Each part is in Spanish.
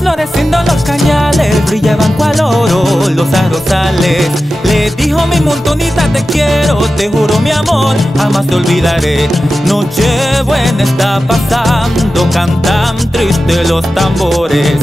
floreciendo los cañales, brillaban cual oro los arrozales. Le dijo mi montonita te quiero, te juro mi amor, jamás te olvidaré. Noche buena está pasando, cantan tristes los tambores.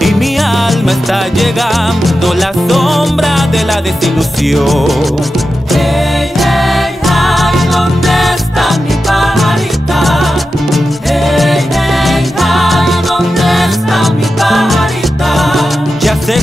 Y mi alma está llegando la sombra de la desilusión.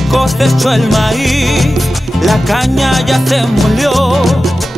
Cosechó el maíz, la caña ya se molió,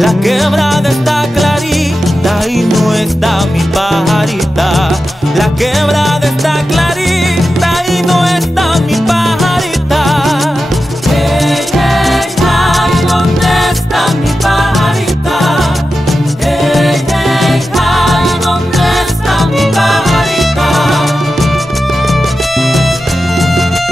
la quebrada está clarita y no está mi pajarita. La quebrada está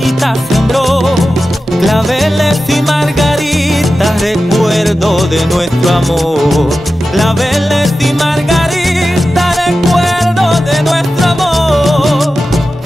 tu manita sembró. Claveles y margaritas, recuerdo de nuestro amor. Claveles y margaritas, recuerdo de nuestro amor.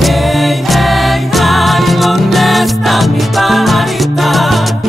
Hey, hey, ay, ¿dónde está mi pajarita?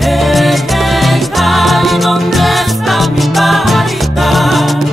Hey, hey, ay, ¿dónde está mi pajarita?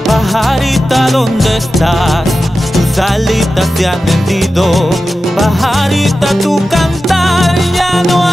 Pajarita, ¿dónde estás? Tus alitas se han hendido. Pajarita, tu cantar ya no